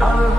I've been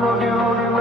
fucking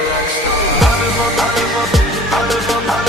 I live on, I live.